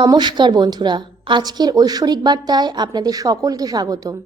নমস্কার বন্ধুরা, আজকের ঐশ্বরিক বার্তায় আপনাদের সকলকে স্বাগতম।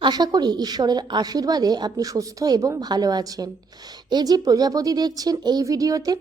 আশা করি ঈশ্বরের আশীর্বাদে আপনি সুস্থ এবং ভালো আছেন। এই যে প্রজাপতি দেখছেন এই ভিডিওতে,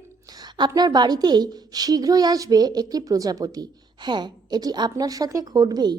আপনার বাড়িতেই শীঘ্রই আসবে একটি প্রজাপতি। হ্যাঁ এটি আপনার সাথে ঘটবেই।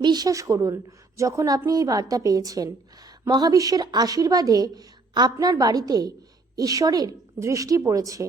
বিশ্বাস করুন, যখন আপনি এই বার্তা পেয়েছেন, মহাবিশ্বের আশীর্বাদে আপনার বাড়িতে ঈশ্বরের দৃষ্টি পড়েছে।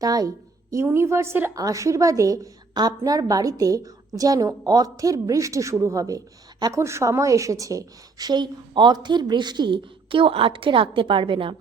তাই ইউনিভার্সের আশীর্বাদে আপনার বাড়িতে যেন অর্থের বৃষ্টি শুরু হবে। এখন সময় এসেছে। সেই অর্থের বৃষ্টি কেউ আটকে রাখতে পারবে না।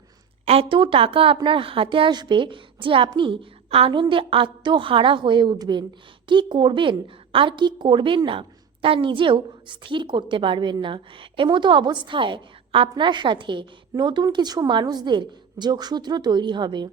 এত টাকা আপনার হাতে আসবে যে আপনি আনন্দে আত্মহারা হয়ে উঠবেন। কি করবেন আর কি করবেন না তা নিজেও স্থির করতে পারবেন না। এমতো অবস্থায় আপনার সাথে নতুন কিছু মানুষদের যোগসূত্র তৈরি হবে।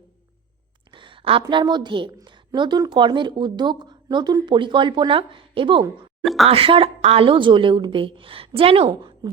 আপনার মধ্যে নতুন কর্মের উদ্যোগ নতুন পরিকল্পনা এবং আশার আলো জ্বলে উঠবে, যেন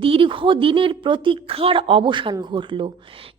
দীর্ঘদিনের প্রতীক্ষার অবসান ঘটল।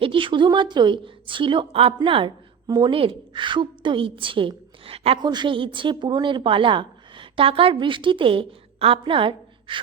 এটি শুধুমাত্রই ছিল আপনার মনের সুপ্ত ইচ্ছে। এখন সেই ইচ্ছে পূরণের পালা, টাকার বৃষ্টিতে আপনার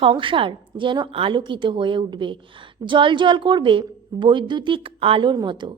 সংসার যেন আলোকিত হয়ে উঠবে জল জল করবে বৈদ্যুতিক আলোর মতো।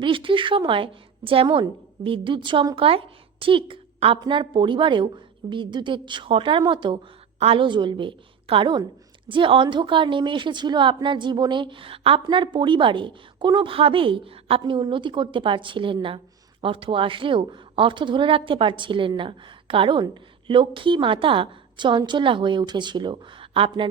বৃষ্টির সময় যেমন বিদ্যুৎ চমকায়, ঠিক আপনার পরিবারেও বিদ্যুতের ছটার মতো আলো জ্বলবে। কারণ, যে অন্ধকার নেমে এসেছিল আপনার জীবনে, আপনার পরিবারে কোনোভাবেই আপনি উন্নতি করতে পারছিলেন না। অর্থ আসলেও অর্থ ধরে রাখতে পারছিলেন না। কারণ, লক্ষ্মী মাতা চঞ্চলা হয়ে উঠেছিল। আপনার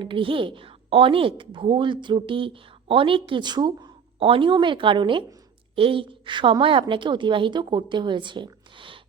গৃহে অনেক ভুল, ত্রুটি, অনেক কিছু অনিয়মের কারণে এই সময় আপনাকে অতিবাহিত করতে হয়েছে।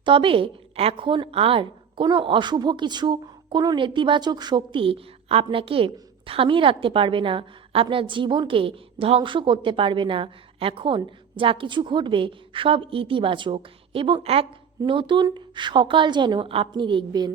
তবে এখন আর কোনো অশুভ কিছু, কোনো নেতিবাচক শক্তি আপনাকে থামিয়ে রাখতে পারবে না, আপনার জীবনকে ধ্বংস করতে পারবে না। এখন যা কিছু ঘটবে সব ইতিবাচক এবং এক নতুন সকাল যেন আপনি দেখবেন।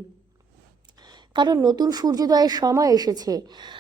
কারণ নতুন সূর্যোদয়ের সময় এসেছে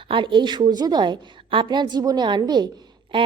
আর এই সূর্যোদয় আপনার জীবনে আনবে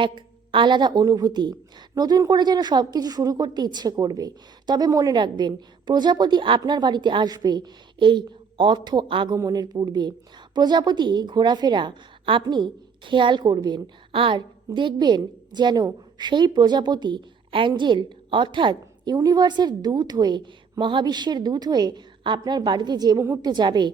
এক আলাদা অনুভূতি। নতুন করে যেন সব কিছু শুরু করতে ইচ্ছে করবে। তবে মনে রাখবেন, প্রজাপতি আপনার বাড়িতে আসবে এই অর্থ আগমনের পূর্বে। প্রজাপতি ঘোরাফেরা আপনি খেয়াল করবেন আর দেখবেন যেন সেই প্রজাপতি অ্যাঞ্জেল অর্থাৎ ইউনিভার্সের দূত হয়ে, মহাবিশ্বের দূত হয়ে আপনার বাড়িতে যে মুহূর্তে যাবে,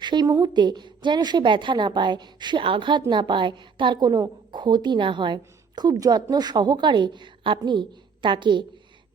সেই মুহূর্তে যেন সে ব্যথা না পায়, সে আঘাত না পায়, তার কোনো ক্ষতি না হয়। খুব যত্ন সহকারে আপনি তাকে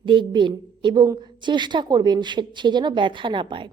দেখবেন এবং চেষ্টা করবেন সে যেন ব্যথা না পায়।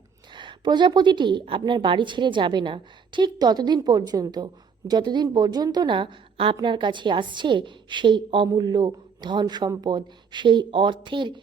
প্রজাপতিটি আপনার বাড়ি ছেড়ে যাবে না। ঠিক ততদিন পর্যন্ত, যতদিন পর্যন্ত না আপনার কাছে আসছে সেই অমূল্য ধন সম্পদ, সেই অর্থের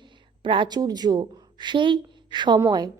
প্রাচুর্য, সেই সময়।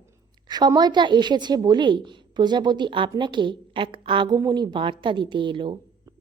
সময়টা এসেছে বলেই প্রজাপতি আপনাকে এক আগমনী বার্তা দিতে এলো।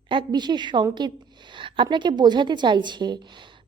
এক বিশেষ সংকেত আপনাকে বোঝাতে চাইছে।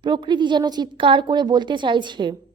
প্রকৃতি যেন চিৎকার করে বলতে চাইছে।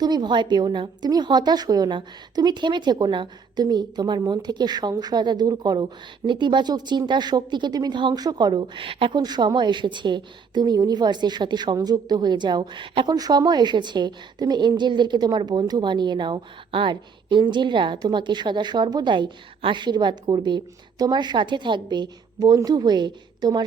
তুমি ভয় পেও না, তুমি হতাশ হয়েও না, তুমি থেমে থেকো না। তুমি তোমার মন থেকে সংশয়তা দূর করো, নেতিবাচক চিন্তার শক্তিকে তুমি ধ্বংস করো। এখন সময় এসেছে, তুমি ইউনিভার্সের সাথে সংযুক্ত হয়ে যাও। এখন সময় এসেছে, তুমি এঞ্জেলদেরকে তোমার বন্ধু বানিয়ে নাও। আর এঞ্জেলরা তোমাকে সদা সর্বদাই আশীর্বাদ করবে। তোমার সাথে থাকবে, বন্ধু হয়ে তোমার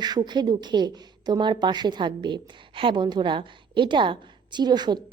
সুখে দুঃখে তোমার পাশে থাকবে। হ্যাঁ বন্ধুরা, এটা চিরসত্য।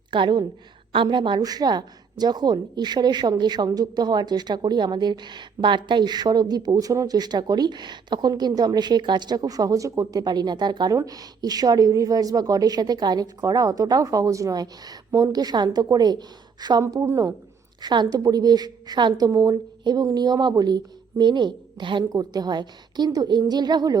কারণ আমরা মানুষরা যখন ঈশ্বরের সঙ্গে সংযুক্ত হওয়ার চেষ্টা করি, আমাদের বার্তা ঈশ্বর অবধি পৌঁছানোর চেষ্টা করি, তখন কিন্তু আমরা সেই কাজটা খুব সহজে করতে পারি না। তার কারণ ঈশ্বর ইউনিভার্স বা গডের সাথে কানেক্ট করা অতটাও সহজ নয়। মনকে শান্ত করে, সম্পূর্ণ শান্ত পরিবেশ, শান্ত মন এবং নিয়মাবলী মেনে ধ্যান করতে হয়। কিন্তু এঞ্জেলরা হলো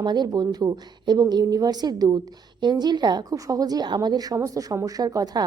আমাদের বন্ধু এবং ইউনিভার্সের দূত। এঞ্জেলরা খুব সহজেই আমাদের সমস্ত সমস্যার কথা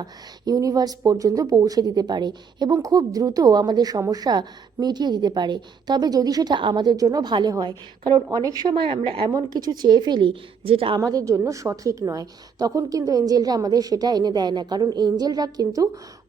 ইউনিভার্স পর্যন্ত পৌঁছে দিতে পারে এবং খুব দ্রুত আমাদের সমস্যা মিটিয়ে দিতে পারে। তবে যদি সেটা আমাদের জন্য ভালো হয়, কারণ অনেক সময় আমরা এমন কিছু চেয়ে ফেলি যেটা আমাদের জন্য সঠিক নয়, তখন কিন্তু এঞ্জেলরা আমাদের সেটা এনে দেয় না। কারণ এঞ্জেলরা কিন্তু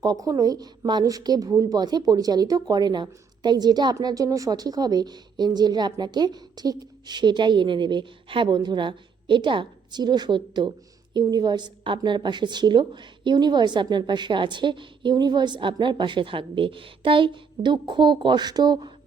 কখনোই মানুষকে ভুল পথে পরিচালিত করে না। তাই যেটা আপনার জন্য সঠিক হবে, এঞ্জেলরা আপনাকে ঠিক সেটাই এনে দেবে। হ্যাঁ বন্ধুরা, এটা চিরসত্য। ইউনিভার্স আপনার পাশে ছিল, ইউনিভার্স আপনার পাশে আছে, ইউনিভার্স আপনার পাশে থাকবে। তাই দুঃখ, কষ্ট,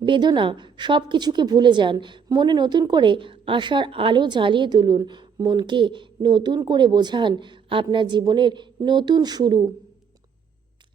বেদনা সব কিছুকে ভুলে যান। মনে নতুন করে আশার আলো জ্বালিয়ে তুলুন। মনকে নতুন করে বোঝান আপনার জীবনের নতুন শুরু।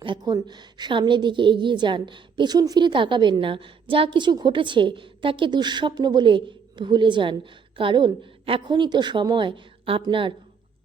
এখন সামনের দিকে এগিয়ে যান, পেছন ফিরে তাকাবেন না, যা কিছু ঘটেছে তাকে দুঃস্বপ্ন বলে ভুলে যান, কারণ এখনই তো সময় আপনার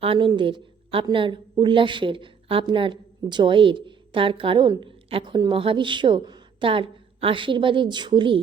আনন্দের, আপনার উল্লাসের, আপনার জয়ের, তার কারণ এখন মহাবিশ্ব তার আশীর্বাদের ঝুলি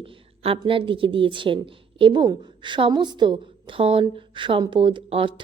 আপনার দিকে দিয়েছেন এবং সমস্ত ধন, সম্পদ, অর্থ,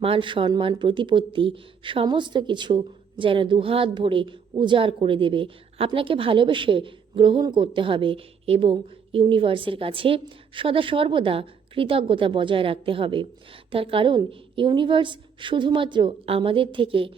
মান, সম্মান, প্রতিপত্তি, সমস্ত কিছু যেন দুহাত ভরে উজাড় করে দেবে। আপনাকে ভালোবেসে গ্রহণ করতে হবে এবং ইউনিভার্সের কাছে সদা সর্বদা কৃতজ্ঞতা বজায় রাখতে হবে। তার কারণ, ইউনিভার্স শুধুমাত্র আমাদের থেকে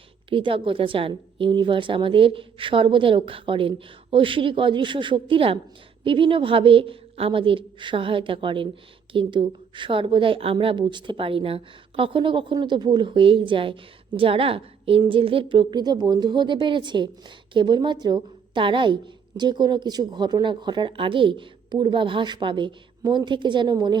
কৃতজ্ঞতা চান। ইউনিভার্স আমাদের সর্বদা রক্ষা করেন। ঐশ্বরিক অদৃশ্য শক্তিরা বিভিন্নভাবে আমাদের সহায়তা করেন। কিন্তু সর্বদাই আমরা বুঝতে পারি না। কখনো কখনো তো ভুল হয়েই যায়। যারা এঞ্জেলদের প্রকৃত বন্ধু হতে পেরেছে, কেবলমাত্র তারাই যে কোনো কিছু ঘটনা ঘটার আগেই পূর্বাভাস পাবে। মন থেকে যেন মনে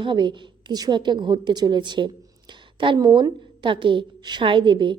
হবে কিছু একটা ঘটতে চলেছে। তার মন তাকে সায় দেবে।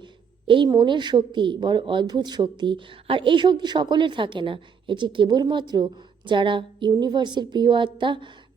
এই মনের শক্তি বড় অদ্ভুত শক্তি। আর এই শক্তি সকলের থাকে না। এটি কেবলমাত্র যারা ইউনিভার্সের প্রিয় আত্মা,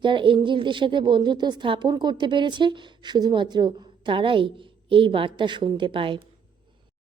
যারা এঞ্জেলদের সাথে বন্ধুত্ব স্থাপন করতে পেরেছে, শুধুমাত্র তারাই এই বার্তা শুনতে পায়।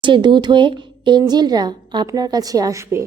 যে দূত হয়ে এঞ্জেলরা আপনার কাছে আসবে।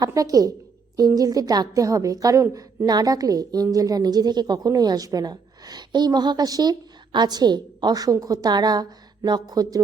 আপনাকে এঞ্জেলদের ডাকতে হবে, কারণ না ডাকলে এঞ্জেলরা নিজে থেকে কখনোই আসবে না। এই মহাকাশে আছে অসংখ্য তারা, নক্ষত্র,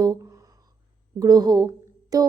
গ্রহ। তো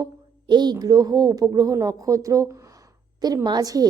এই গ্রহ, উপগ্রহ, নক্ষত্রদের মাঝে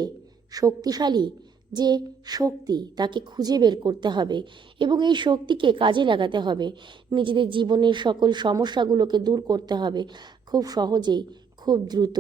শক্তিশালী যে শক্তি তাকে খুঁজে বের করতে হবে এবং এই শক্তিকে কাজে লাগাতে হবে। নিজেদের জীবনের সকল সমস্যাগুলোকে দূর করতে হবে। খুব সহজেই, খুব দ্রুত।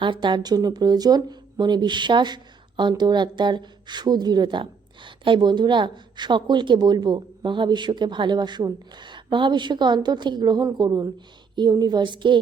আর তার জন্য প্রয়োজন মনে বিশ্বাস অন্তরাত্মার সুদৃঢ়তা। তাই বন্ধুরা, সকলকে বলব, মহাবিশ্বকে ভালোবাসুন। মহাবিশ্বকে অন্তর থেকে গ্রহণ করুন। ইউনিভার্সকে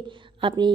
আপনি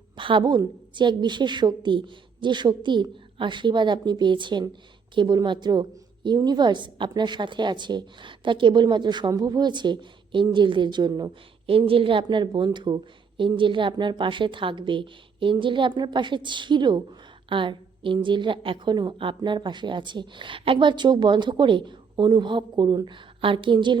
ভাবুন যে এক বিশেষ শক্তি, যে শক্তির আশীর্বাদ আপনি পেয়েছেন। কেবলমাত্র ইউনিভার্স আপনার সাথে আছে। তা কেবলমাত্র সম্ভব হয়েছে এঞ্জেলদের জন্য। এঞ্জেলরা আপনার বন্ধু। এঞ্জেলরা আপনার পাশে থাকবে। এঞ্জেলরা আপনার পাশে ছিল। আর এঞ্জেলরা এখনও আপনার পাশে আছে। একবার চোখ বন্ধ করে অনুভব করুন। আর কেঞ্জেল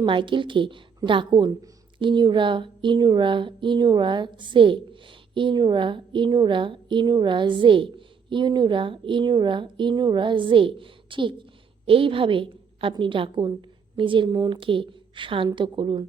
মাইকেলকে ডাকুন। ইনুরা ইনুরা ইনুরা সে। ইনুরা ইনুরা ইনুরা জে ইউনুরা, ইনুরা ইনুরা জে ঠিক এইভাবে আপনি ডাকুন, নিজের মনকে শান্ত করুন।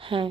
হ্যাঁ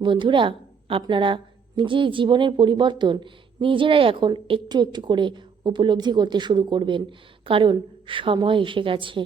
বন্ধুরা, আপনারা নিজের জীবনের পরিবর্তন নিজেরাই এখন একটু একটু করে উপলব্ধি করতে শুরু করবেন, কারণ সময় এসে গেছে।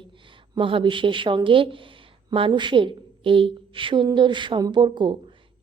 মহাবিশ্বের সঙ্গে মানুষের এই সুন্দর সম্পর্ক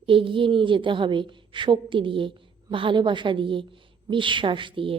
এগিয়ে নিয়ে যেতে হবে শক্তি দিয়ে, ভালোবাসা দিয়ে, বিশ্বাস দিয়ে।